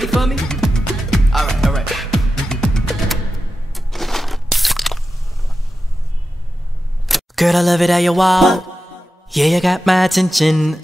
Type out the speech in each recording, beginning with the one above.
ready for me? Alright, alright. Girl, I love it how you walk. Yeah, you got my attention.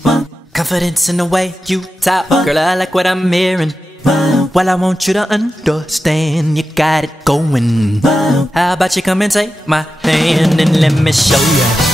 Confidence in the way you talk. Girl, I like what I'm hearing. Well, I want you to understand you got it going. How about you come and take my hand and let me show you?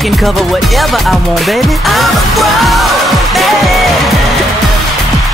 Can cover whatever I want, baby. I'm a grown man.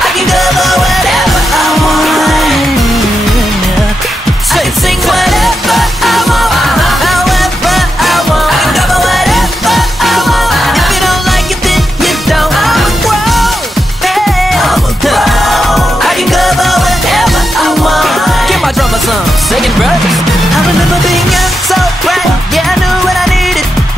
I can cover whatever I want. I can sing whatever I want,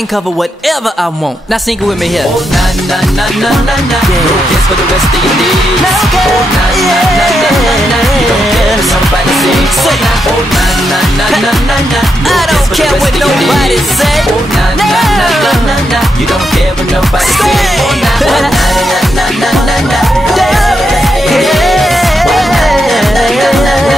can cover whatever I want. Now sing it with me here. Oh, na na na na na na. No kiss for the rest of your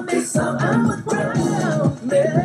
love me some I would grow. Man,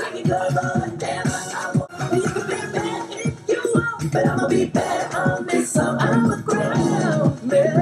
I can go on and I will. You can be bad if you want, but I'ma be bad on me some I would grow. Man,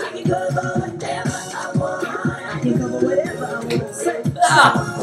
I can go on and I will. I can go whatever I want to say. Ah.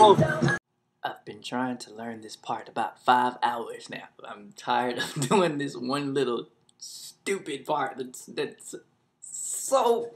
I've been trying to learn this part about five hours now. I'm tired of doing this one little stupid part that's that's so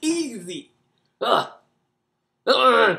easy. Ugh. Ugh.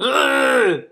Ugh.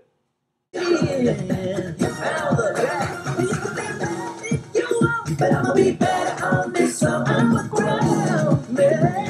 But I'ma be better on this song. I'm a grown man.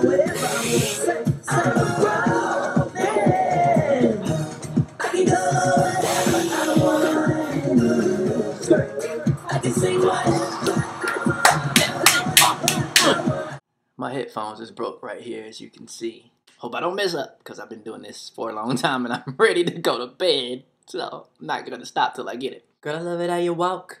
My headphones is broke right here, as you can see. Hope I don't mess up because I've been doing this for a long time and I'm ready to go to bed. So I'm not gonna stop till I get it. Girl, I love it how you walk.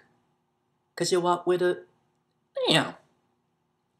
Cause you walk with a. Damn.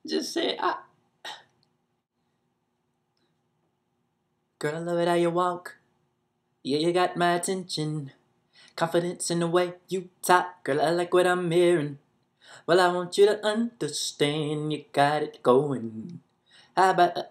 Just say I. Girl, I love it how you walk. Yeah, you got my attention. Confidence in the way you talk. Girl, I like what I'm hearing. Well, I want you to understand you got it going. How about. Uh,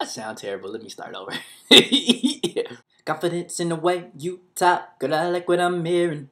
I sound terrible. Let me start over. Confidence in the way you talk. Girl, I like what I'm hearing.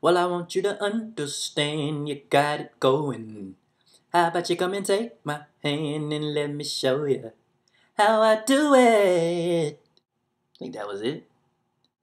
Well, I want you to understand you got it going. How about you come and take my hand and let me show you how I do it? I think that was it.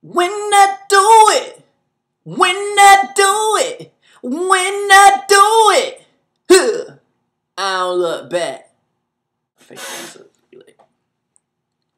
When I do it, when I do it, when I do it, huh, I don't look back. Fake this up. Be like,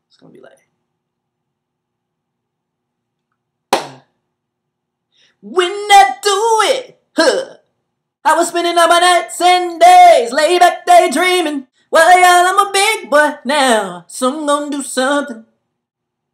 it's gonna be like. When I do it, huh. I was spending all my nights and days, lay back daydreaming. Well, y'all, I'm a big boy now, so I'm gonna do something.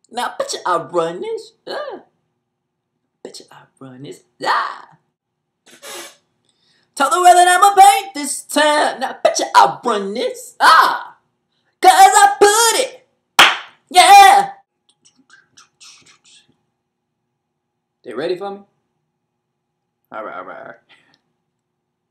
Now, bet you I run this. Ah. Bet you I run this. Ah. Tell the world that I'ma paint this town. Now, bet you I run this. Ah. Cause I put it. Yeah. They ready for me? All right, all right, all right.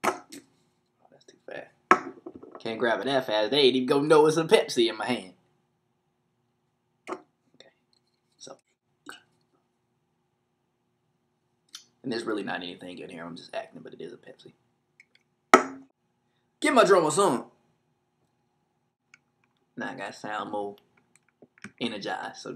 Oh, that's too fast. Can't grab it that fast. They ain't even gonna know it's a Pepsi in my hand. Okay, so. And there's really not anything in here. I'm just acting, but it is a Pepsi. Get my drummer some. Now I gotta sound more energized. So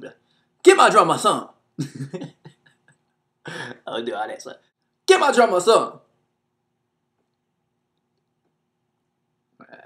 get my drummer some. I'll oh, do all that stuff. Get my drummer some.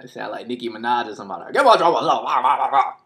I sound like Nicki Minaj or somebody. Get my drummer some.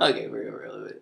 okay, real, real, real.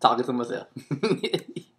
Talking to myself.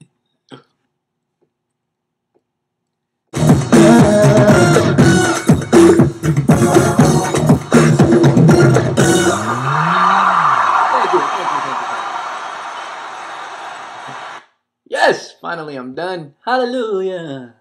Yes, finally I'm done. Hallelujah.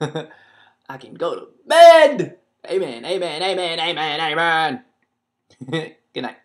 I can go to bed. Amen, amen, amen, amen, amen. Good night.